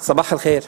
صباح الخير.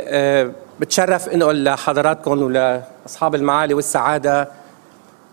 آه، بتشرف إنه لحضراتكم ولأصحاب المعالي والسعادة.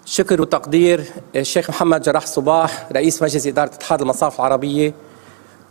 شكر وتقدير الشيخ محمد جراح صباح رئيس مجلس إدارة اتحاد المصارف العربية.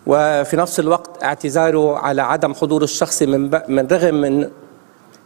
وفي نفس الوقت اعتذاره على عدم حضوره الشخصي من من رغم من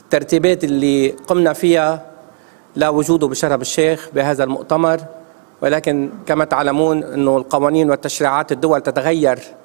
الترتيبات اللي قمنا فيها لا وجوده بشرب الشيخ بهذا المؤتمر. ولكن كما تعلمون إنه القوانين والتشريعات الدول تتغير آه،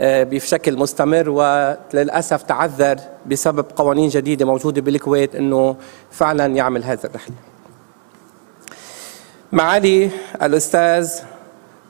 بشكل مستمر وللأسف تعذر بسبب قوانين جديدة موجودة بالكويت إنه فعلا يعمل هذا الرحلة. معالي الأستاذ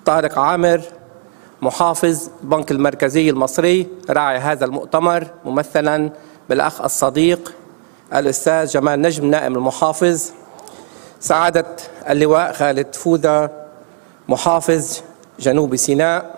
طارق عامر محافظ البنك المركزي المصري راعي هذا المؤتمر ممثلا بالأخ الصديق الأستاذ جمال نجم نائب المحافظ سعادة اللواء خالد فوذا محافظ جنوب سيناء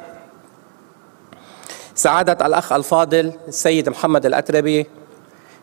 سعادة الأخ الفاضل السيد محمد الأتربي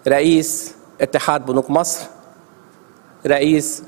رئيس اتحاد بنوك مصر رئيس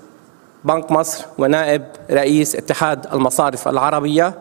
بنك مصر ونائب رئيس اتحاد المصارف العربية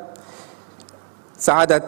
سعادة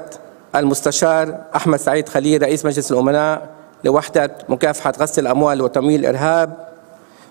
المستشار أحمد سعيد خليل رئيس مجلس الأمناء لوحدة مكافحة غسل الأموال وتمويل الإرهاب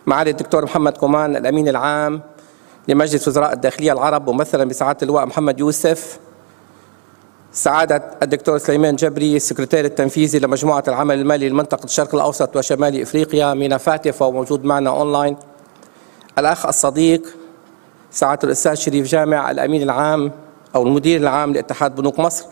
معالي الدكتور محمد كومان الأمين العام لمجلس وزراء الداخلية العرب ممثلا بسعادة اللواء محمد يوسف سعادة الدكتور سليمان جبري السكرتير التنفيذي لمجموعة العمل المالي لمنطقة الشرق الأوسط وشمال إفريقيا MENAFATF وهو موجود معنا أونلاين. الأخ الصديق سعادة الأستاذ شريف جامع الأمين العام أو المدير العام لاتحاد بنوك مصر.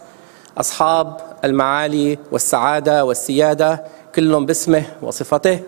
أصحاب المعالي والسعادة والسيادة كلهم باسمه وصفته.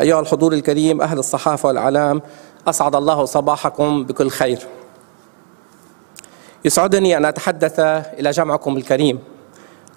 أيها الحضور الكريم أهل الصحافة والإعلام أسعد الله صباحكم بكل خير. يسعدني أن أتحدث إلى جمعكم الكريم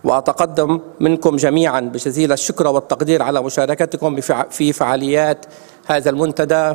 وأتقدم منكم جميعا بجزيل الشكر والتقدير على مشاركتكم في فعاليات هذا المنتدى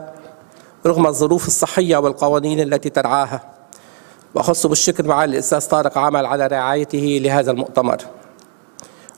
رغم الظروف الصحية والقوانين التي ترعاها. وأخص بالشكر معالي الأستاذ طارق عمل على رعايته لهذا المؤتمر.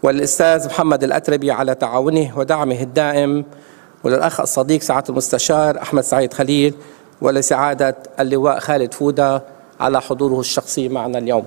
والأستاذ محمد الأتربي على تعاونه ودعمه الدائم وللأخ الصديق سعادة المستشار أحمد سعيد خليل ولسعادة اللواء خالد فودة على حضوره الشخصي معنا اليوم.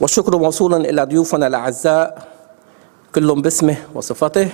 والشكر موصولا إلى ضيوفنا الأعزاء كلهم باسمه وصفته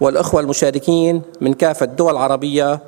والأخوة المشاركين من كافة الدول العربية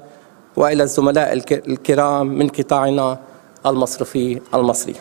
وإلى الزملاء الكرام من قطاعنا المصرفي المصري.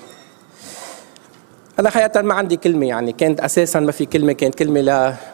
أنا حقيقة ما عندي كلمة يعني كانت أساسا ما في كلمة كانت كلمة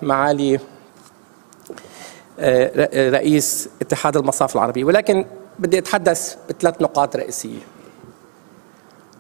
لمعالي آه، رئيس اتحاد المصاف العربي. ولكن بدي أتحدث بثلاث نقاط رئيسية.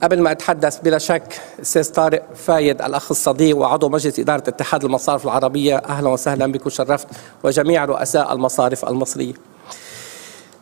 قبل ما أتحدث بلا شك أستاذ طارق فايد الأخ الصديق وعضو مجلس إدارة اتحاد المصارف العربية. أهلا وسهلا بك وشرفت وجميع رؤساء المصارف المصرية.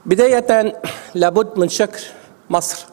بداية لابد من شكر مصر.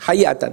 حقيقة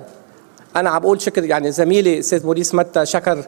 أنا عم بقول شكر يعني زميلي أستاذ موريس متى شكر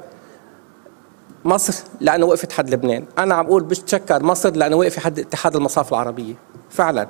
مصر لأنه وقفت حد لبنان، أنا عم بقول بتشكر مصر لأنه وقفت حد اتحاد المصارف العربية، فعلا.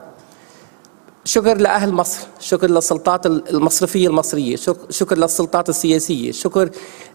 شكر لأهل مصر شكر للسلطات المصرفية المصرية شكر للسلطات السياسية شكر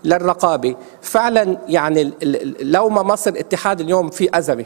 للرقابة. فعلا يعني لو ما مصر اتحاد اليوم في أزمة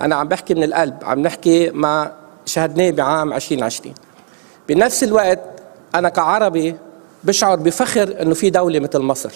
أنا عم بحكي من القلب عم نحكي ما شهدناه بعام 2020 بنفس الوقت أنا كعربي بشعر بفخر أنه في دولة مثل مصر.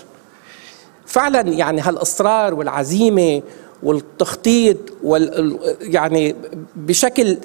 فعلا يعني هالإصرار والعزيمة والتخطيط وال يعني بشكل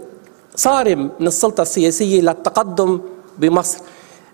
صارم من السلطة السياسية للتقدم بمصر.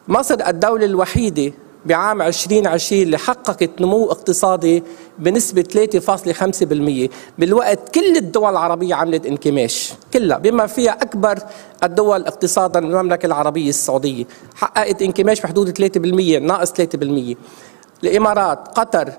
مصر الدولة الوحيدة بعام 2020 اللي حققت نمو اقتصادي بنسبة 3.5% بالوقت كل الدول العربية عملت انكماش كلها بما فيها أكبر الدول اقتصادا المملكة العربية السعودية. حققت انكماش بحدود 3% ناقص 3% الإمارات قطر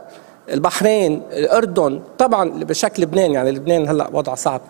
البحرين الأردن طبعا بشكل لبنان يعني لبنان هلأ وضع صعب.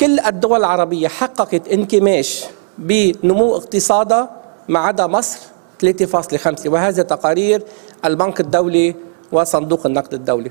كل الدول العربية حققت انكماش بنمو اقتصادها ما عدا مصر 3.5 وهذا تقارير البنك الدولي وصندوق النقد الدولي.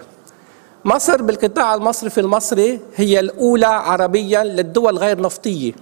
مصر بالقطاع المصرفي المصري هي الأولى عربيا للدول غير نفطية.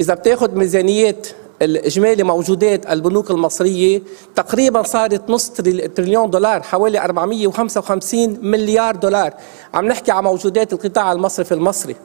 إذا بتاخذ ميزانية الإجمالي موجودات البنوك المصرية تقريبا صارت نص تريليون دولار حوالي 455 مليار دولار. عم نحكي عن موجودات القطاع المصرفي المصري.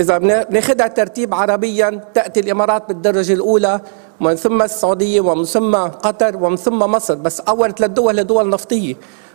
إذا بناخذها ترتيب عربيا تأتي الإمارات بالدرجة الأولى ومن ثم السعودية ومن ثم قطر ومن ثم مصر. بس أول ثلاث دول لدول نفطية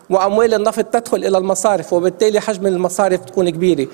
وأموال النفط تدخل إلى المصارف وبالتالي حجم المصارف تكون كبيرة.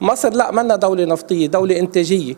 مصر لا منا دولة نفطية دولة إنتاجية.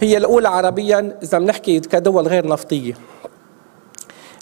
هي الأولى عربيا إذا بنحكي كدول غير نفطية.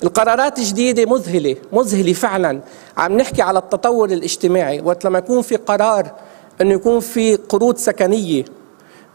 القرارات جديدة مذهلة مذهلة فعلا. عم نحكي على التطور الاجتماعي وقت لما يكون في قرار انه يكون في قروض سكنية.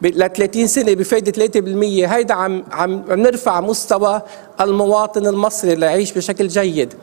ل 30 سنة بفائده 3% هيدا عم عم نرفع مستوى المواطن المصري اللي يعيش بشكل جيد.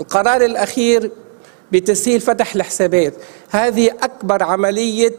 القرار الأخير بتسهيل فتح الحسابات. هذه أكبر عملية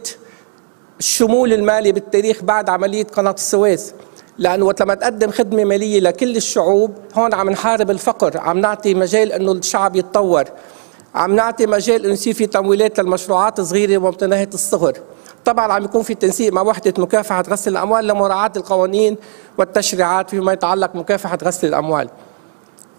الشمول المالي بالتاريخ بعد عملية قناة السويس. لأنه وقت لما تقدم خدمة مالية لكل الشعوب هون عم نحارب الفقر. عم نعطي مجال إنه الشعب يتطور. عم نعطي مجال إنه يصير في تمويلات للمشروعات الصغيرة ومتناهيه الصغر. طبعا عم يكون في تنسيق مع وحدة مكافحة غسل الأموال لمراعاة القوانين والتشريعات فيما يتعلق مكافحه غسل الأموال.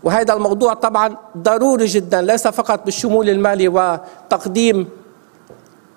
وهذا الموضوع طبعا ضروري جدا ليس فقط بالشمول المالي وتقديم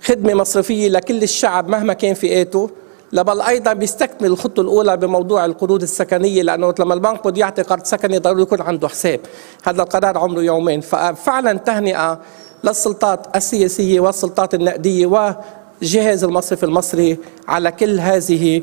خدمة مصرفية لكل الشعب مهما كان فئاته. بل أيضا بيستكمل الخطوة الأولى بموضوع القروض السكنية لأنه لما البنك بده يعطي قرض سكني ضروري يكون عنده حساب. هذا القرار عمره يومين. ففعلا تهنئة للسلطات السياسية والسلطات النقدية والجهاز المصرفي المصري على كل هذه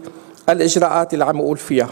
الإجراءات اللي عم أقول فيها.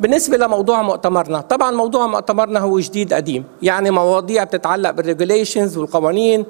بالنسبة لموضوع مؤتمرنا طبعا موضوع مؤتمرنا هو جديد قديم. يعني مواضيع بتتعلق بالريجوليشنز والقوانين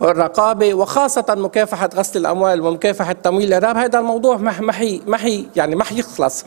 والرقابة وخاصة مكافحة غسل الأموال ومكافحة تمويل الإرهاب هذا الموضوع ما حي ما حي يعني ما حيخلص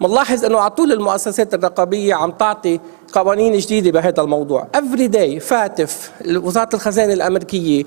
بنلاحظ إنه على طول المؤسسات الرقابية عم تعطي قوانين جديدة بهذا الموضوع. every day FATF وزارة الخزانة الأمريكية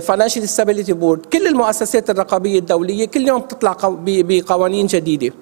Financial Stability Board كل المؤسسات الرقابية الدولية كل يوم تطلع بقوانين جديدة.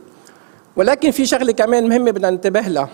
ولكن في شغلة كمان مهمة بدنا ننتبه لها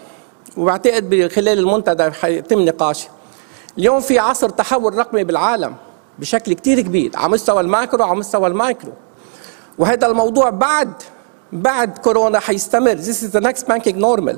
وبعتقد خلال المنتدى حيتم نقاش اليوم في عصر تحول رقمي بالعالم بشكل كتير كبير على مستوى ال macro على مستوى المايكرو. وهذا الموضوع بعد بعد كورونا حيستمر. This is the next banking normal.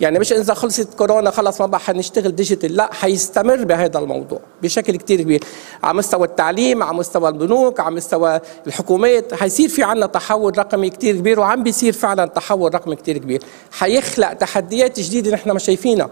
يعني مش إذا خلصت كورونا خلص ما بقى حنشتغل digital لا حيستمر بهذا الموضوع بشكل كتير كبير. على مستوى التعليم على مستوى البنوك على مستوى الحكومات حيصير في عنا تحول رقمي كتير كبير وعم بيصير فعلا تحول رقمي كتير كبير. حيخلق تحديات جديدة نحن ما شايفينها.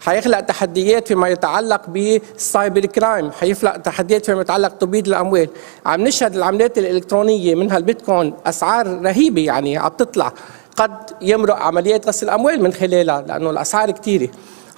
حيخلق تحديات فيما يتعلق بال cyber crime حيخلق تحديات فيما يتعلق بتبييض الأموال. عم نشهد العملات الإلكترونية منها البيتكوين أسعار رهيبة يعني عم تطلع. قد يمرق عمليات غسل الأموال من خلالها لأنه الأسعار كثيره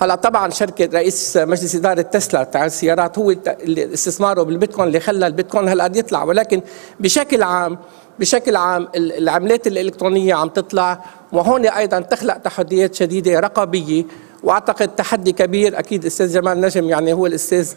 هلأ طبعا شركة رئيس مجلس إدارة تسلا تاع السيارات هو استثماره بالبيتكوين اللي خلى البيتكوين هالقد يطلع. ولكن بشكل عام بشكل عام العملات الإلكترونية عم تطلع. وهون أيضا تخلق تحديات شديدة رقابية. وأعتقد تحدي كبير أكيد أستاذ جمال نجم يعني هو الاستاذ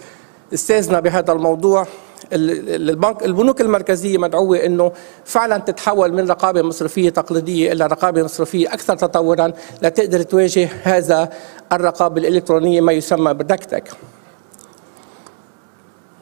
أستاذنا بهذا الموضوع. البنك البنوك المركزية مدعوة إنه فعلا تتحول من رقابة مصرفية تقليدية إلى رقابة مصرفية أكثر تطورا لتقدر تواجه هذا الرقابة الإلكترونية ما يسمى بالدكتك.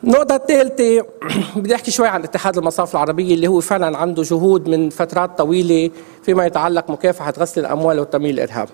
النقطة الثالثة بدي أحكي شوي عن اتحاد المصارف العربية اللي هو فعلا عنده جهود من فترات طويلة فيما يتعلق مكافحة غسل الأموال وتمويل الإرهاب.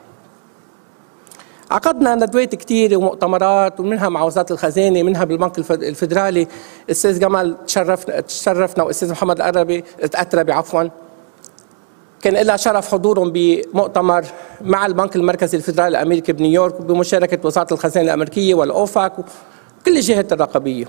عقدنا ندوات كثيرة ومؤتمرات ومنها مع وزارة الخزانة منها بالبنك الفدرالي. الأستاذ جمال تشرفنا تشرفنا. والأستاذ محمد الأربي الأتربي عفوا. كان لها شرف حضورهم بمؤتمر مع البنك المركزي الفدرالي الأمريكي بنيويورك بمشاركة وزارة الخزانة الأمريكية والأوفاك وكل الجهات الرقابية.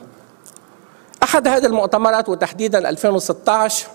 أحد هذه المؤتمرات وتحديدا 2016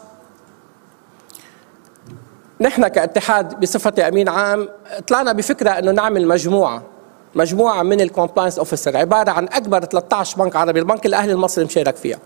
نحن كاتحاد بصفتي امين عام طلعنا بفكرة إنه نعمل مجموعة مجموعة من ال compliance officer عبارة عن أكبر 13 بنك عربي البنك الأهلي المصري مشارك فيها.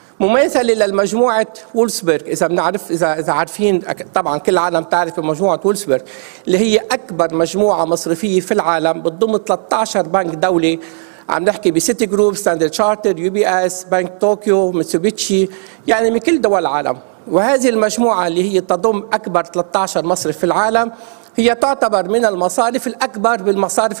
مماثلة للمجموعة وولسبرغ إذا بنعرف إذا إذا عارفين طبعا كل العالم تعرف مجموعه وولسبرغ اللي هي أكبر مجموعة مصرفية في العالم بتضم 13 بنك دولي. عم نحكي ب Citigroup Standard Chartered UBS بنك طوكيو ميتسوبيتشي يعني من كل دول العالم. وهذه المجموعة اللي هي تضم أكبر 13 مصرف في العالم هي تعتبر من المصارف الأكبر بالمصارف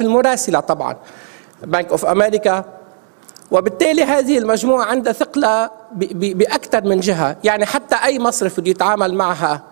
المراسلة طبعا بنك أوف أمريكا وبالتالي هذه المجموعة عندها ثقلة بأكثر من جهة يعني حتى أي مصرف بده يتعامل معها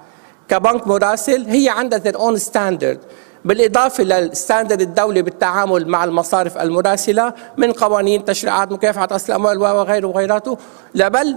كبنك مراسل هي عندها their own standard. بالإضافة للستاندرد الدولي بالتعامل مع المصارف المراسلة من قوانين تشريعات مكافحة غسل الأموال وغيره وغيراته لبل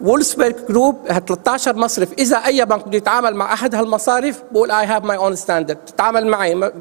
وولسبرغ group 13 مصرف إذا أي بنك بده يتعامل مع أحد هالمصارف بقول I have my own standard تتعامل معي.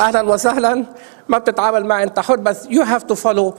أهلا وسهلا. ما بتتعامل معي أنت حر بس you have to follow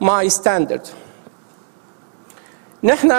my standard نحن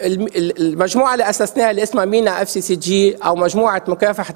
المجموعة اللي أسسناها اللي اسمها MENA FCCG أو مجموعة مكافحة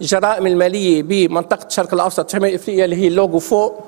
الجرائم المالية بمنطقة الشرق الأوسط شمال إفريقيا اللي هي اللوجو فوق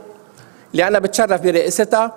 اللي أنا بتشرف برئاستها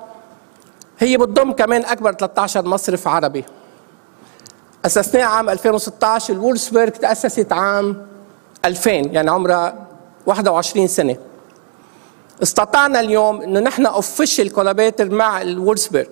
هي بتضم كمان أكبر 13 مصرف عربي. اسسناها عام 2016 الوولسبرغ تأسست عام 2000 يعني عمرها 21 سنة. استطعنا اليوم إنه نحن official collaborator مع الوولسبرغ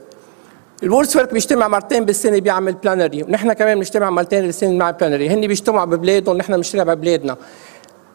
الوولسبرغ بيجتمع مرتين بالسنة بيعمل plenary ونحن كمان بنجتمع مرتين بالسنة مع plenary هن بيجتمعوا ببلادهم ونحن بنجتمع ببلادنا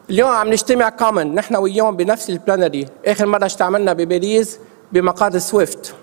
اليوم عم نجتمع common نحن وياهم بنفس ال plenary آخر مرة اجتمعنا بباريس بمقر SWIFT.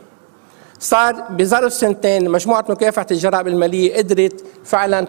صار بظرف سنتين مجموعة مكافحه الجرائم الماليه قدرت فعلا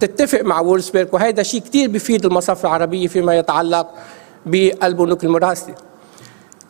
تتفق مع وولسبرغ وهذا شيء كثير بفيد المصارف العربية فيما يتعلق بالبنوك المراسلة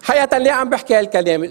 حقيقة ليه عم بحكي هالكلام؟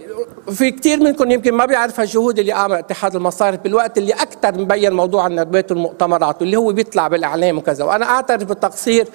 في كثير منكم يمكن ما بيعرف الجهود اللي قامها اتحاد المصارف بالوقت اللي أكثر مبين موضوع الندوات والمؤتمرات واللي هو بيطلع بالإعلام وكذا، وأنا أعترف بالتقصير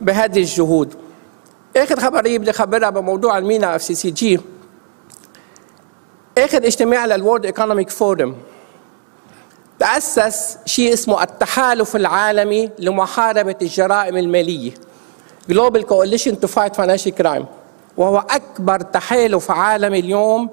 بهذه الجهود. آخر خبرية بدي أخبرها بموضوع ال MENA FCCG. آخر اجتماع لل World Economic Forum تأسس شيء اسمه التحالف العالمي لمحاربة الجرائم المالية. Global Coalition to Fight Financial Crime. وهو أكبر تحالف عالمي اليوم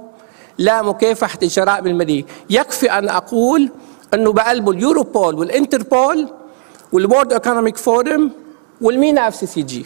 لمكافحة الجرائم المالية يكفي أن أقول أنه بقلبه اليوروبول والإنتربول وال World Economic Forum وال MENA FCCG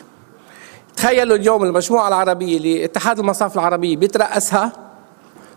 تخيلوا اليوم المجموعة العربية اللي اتحاد المصارف العربية بيترأسها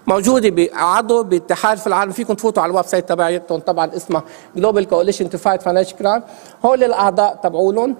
موجودة بعضو بالتحالف العالمي فيكم تفوتوا على ال website تبعتهم طبعا اسمها Global Coalition to Fight Financial Crime هول الأعضاء تبعولهم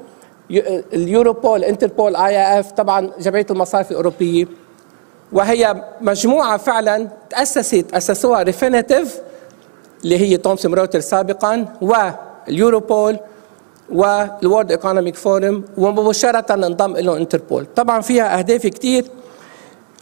اليوروبول انتربول IIF طبعا جمعية المصارف الأوروبية. وهي مجموعة فعلا تاسست أسسوها Refinitiv اللي هي Thomson Reuters سابقا واليوروبول وال World Economic Forum ومباشرة انضم له انتربول. طبعا فيها أهداف كثير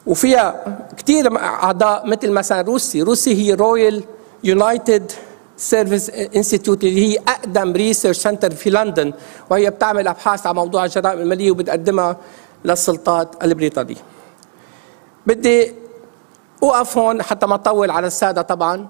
وفيها كثير أعضاء مثل مثلا RUSI RUSI هي Royal United Service Institute اللي هي أقدم research center في لندن وهي بتعمل أبحاث عن موضوع الجرائم المالية وبتقدمها للسلطات البريطانية. بدي أوقف هون حتى ما أطول على السادة طبعا.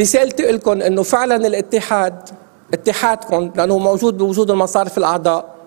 رسالتي لكم إنه فعلا الاتحاد اتحادكم لأنه موجود بوجود المصارف الأعضاء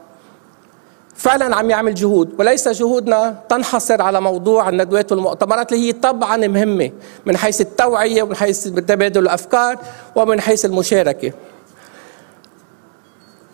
فعلا عم يعمل جهود وليس جهودنا تنحصر على موضوع الندوات والمؤتمرات اللي هي طبعا مهمة من حيث التوعية ومن حيث تبادل الأفكار ومن حيث المشاركة.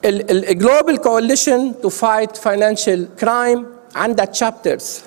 ال Global Coalition to Fight Financial Crime عندها تشابترز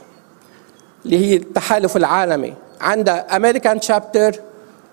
اللي هي التحالف العالمي. عندها امريكان تشابتر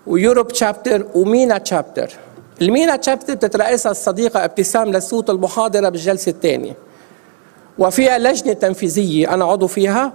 ويوروب تشابتر ومينا تشابتر المينا تشابتر بتترأسها الصديقة ابتسام لسوت المحاضرة بالجلسة الثانية. وفيها لجنة تنفيذية أنا عضو فيها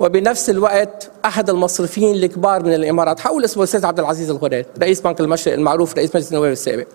وبنفس الوقت أحد المصرفين الكبار من الإمارات حول اسمه الأستاذ عبد العزيز الغرير رئيس بنك المشرق المعروف رئيس مجلس النواب السابق.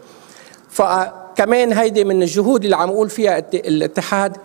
فكمان هيدي من الجهود اللي عم أقول فيها الاتحاد.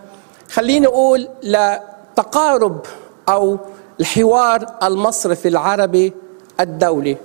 خليني أقول لتقارب أو الحوار المصرفي العربي الدولي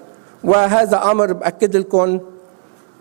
وهذا أمر بأكد لكم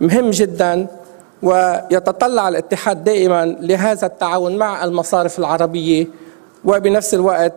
مهم جدا. ويتطلع الاتحاد دائما لهذا التعاون مع المصارف العربية. وبنفس الوقت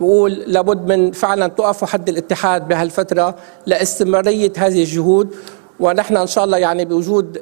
بقول لابد من فعلا توقفوا حد الاتحاد بهالفترة لاستمرارية هذه الجهود. ونحن إن شاء الله يعني بوجود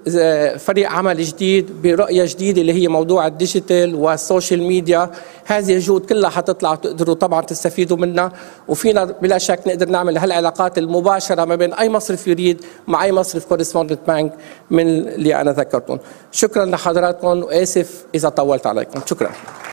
فريق عمل جديد برؤية جديدة اللي هي موضوع ال digital وال social media. هذه الجهود كلها حتطلع تقدروا طبعا تستفيدوا منها. وفينا بلا شك نقدر نعمل هالعلاقات المباشرة ما بين أي مصرف يريد مع أي مصرف correspondent bank من اللي أنا ذكرتهم. شكرا لحضراتكم. واسف إذا طولت عليكم. شكرا.